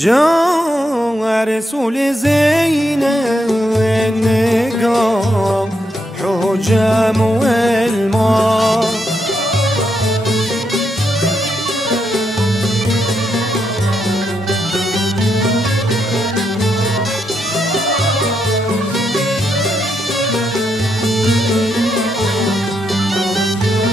جان رسول زین نگاه حجم و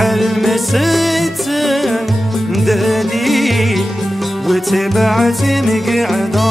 عالمسيت مدادي وتبعت مقعدة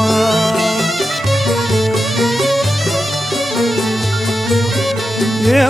يا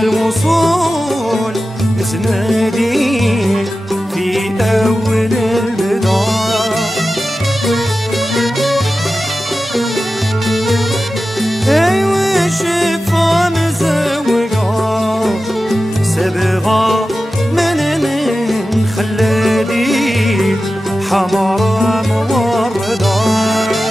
الوصول اسنادي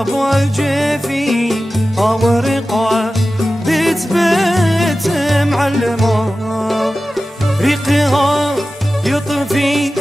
صفوة جيفي أورقة بيت بيت معلمة. ريقها يطفي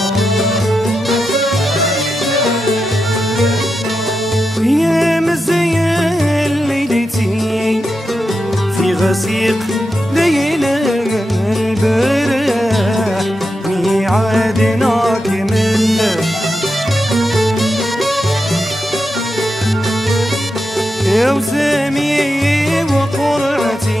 يا وسامي وقرعتي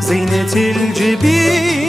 زينة الجبين.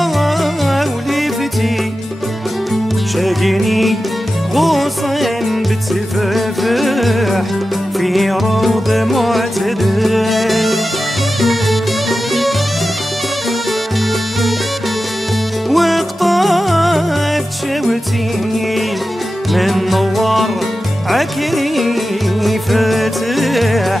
عكري فتح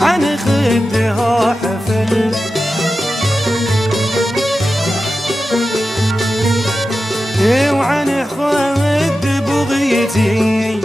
عن خدها حفل وعن خد بغيتي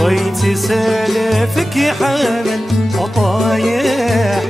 ريت سالفك حامل قطايح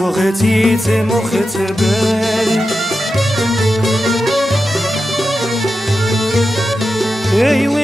وغتيت مختبل اي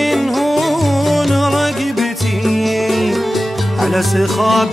على سخاب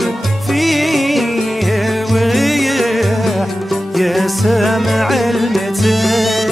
فيه ويح يا سامع المتن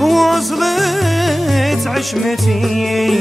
وصلت عشمتي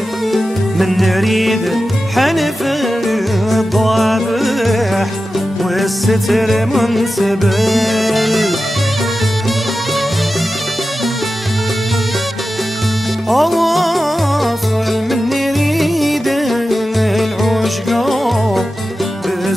من نريد حنف الضابح والستر منسبل أواصل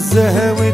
بالزهو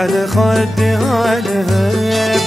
على خدها الهب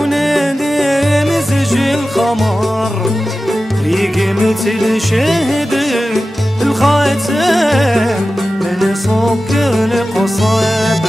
ونادي مزج الخمر ريق مثل شهد الخاتم. من سكر القصب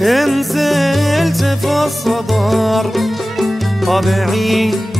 انزلت في الصدر طبعي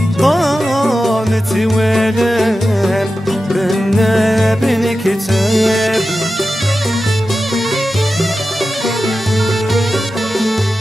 ولم بنا بنكتب.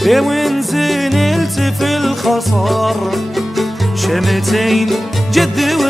ونزلت في الخصر شمتين جدول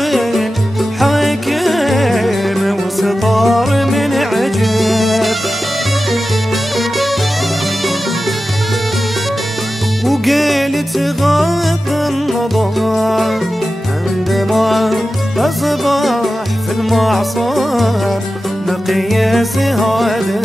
أصبح في المعصر مقياس هذا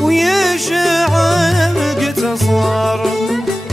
ويا شعب قتصر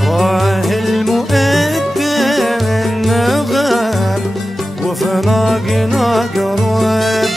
راه المؤدب النغم وفراقنا قرب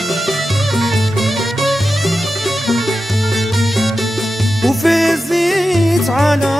وفزيت على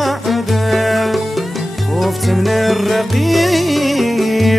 من الرقيب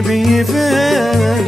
يفل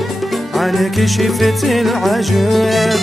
عنك شفت العجب.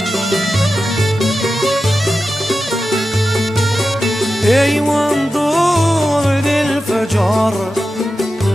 أي وانظر للفجر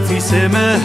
في سماه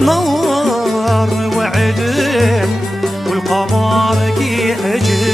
نور وعدل والقمر كي حجب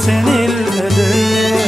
من يحسن الهدف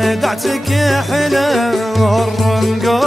ودعتك حلا الرنقا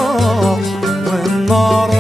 والنار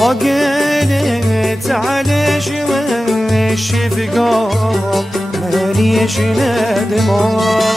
وقلت على شوش فقام ماليش ندمان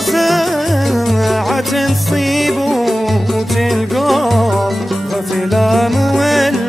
ساعة تصيب وتلقى غفلان والماء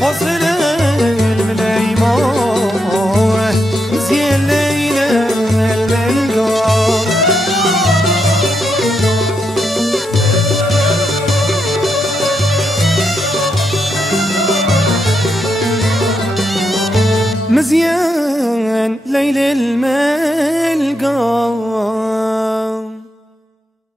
فصل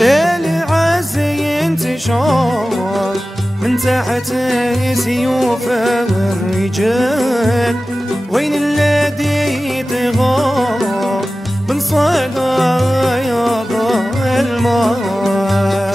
العزي انتشار من تحت سيوف الرجال. وين الذي طغى من الماء من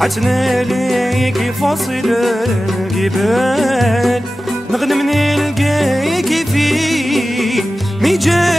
عتنا ليك فاصل الجبال نغنم نلقاك في مجال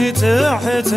صوتي تحت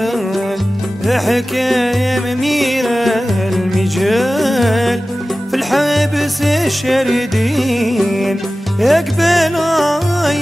حكاية مميرة المجال. في الحبس الشردين اقبل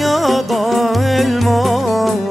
يا ظلمه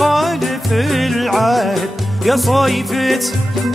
تخالف العهد يا صيفة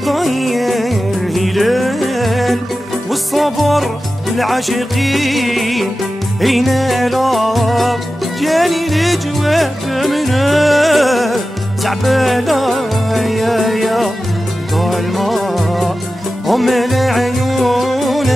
ضي الهلال والصبر العاشقين هنا لا جاني الجواب منه زعبالة يا يا ظلمة هم العيون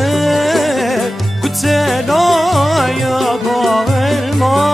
كنت لا يا ظلمة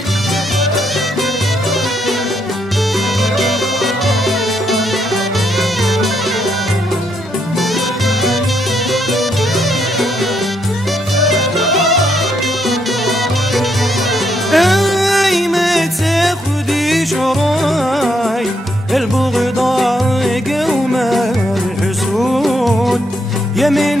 women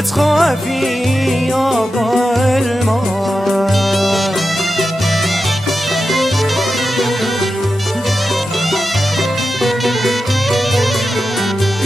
تخافي يا ظلمة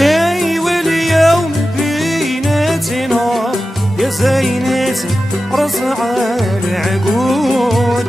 اي واليوم بينتنا يا رصع العقود.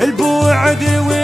البوعد والخنق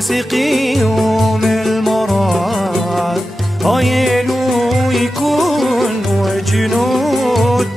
ونسقيهم المراد. هايلو يكون وجنود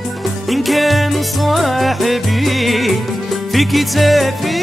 إن كان صاحبي في كتافي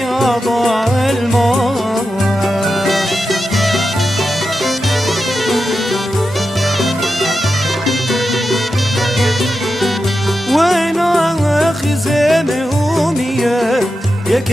يضع الماء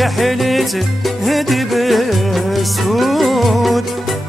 يا كحلت هدي بالسود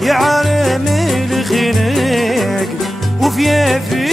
يا عالم الخناق وفيا في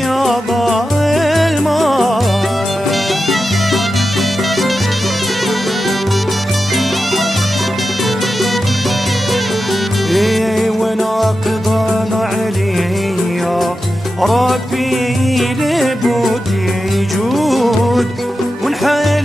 يابا قضان عليا؟ ربي لبود يجود ونحال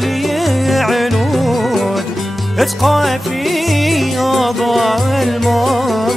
اتقى في اضاء الماء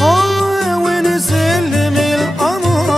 آه ونسلم الأمر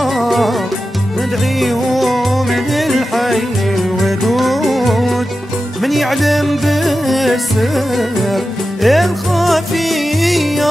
من يعلم بالسر الخفي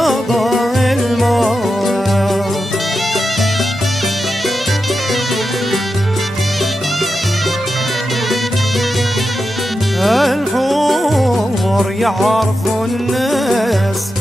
يعرفوا الناس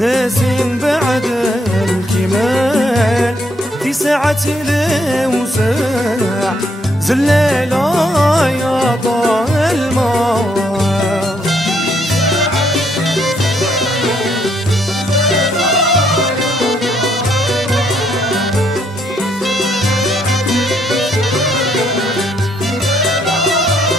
ناسين بعد الكمال. في ساعة الوساع زلالة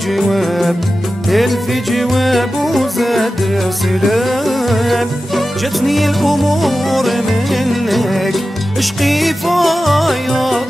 جواب الف جواب وزاد سلام. جتني الأمور منك إشقي يا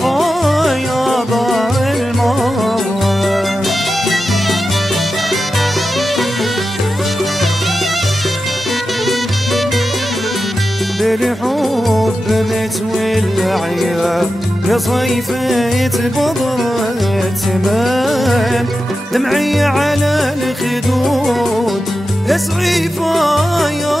يا صيفة بضرة تمام دمعي على الخدود اسعيفة يا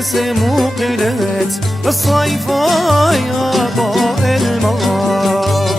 يجسم وقلت الصيفة يا ضاء الماء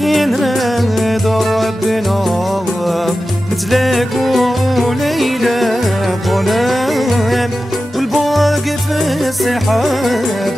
ينرد ربنا نتلاقوا ليلة ظلام والبوق في السحاب.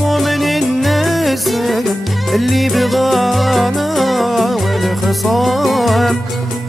من الناس اللي بغانا والخصام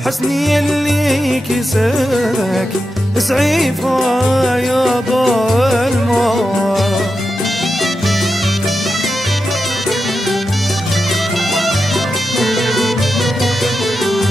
حسني اللي كساك سعيفة يا ظلمه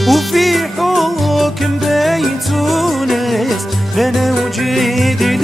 وفي حكم بيتونس أنا وجيدي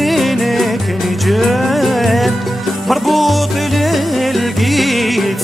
مربوط للقيت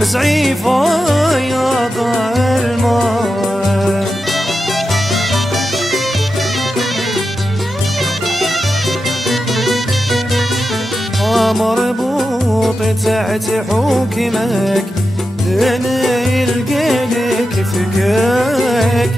زعيفة يا ظلمة مربوط تحت حكمك أنا يلقى لك فكاك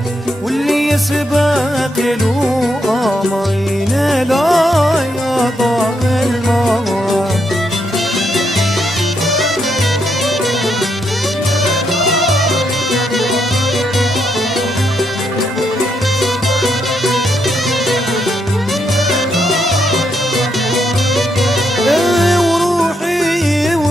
واللي يسبق له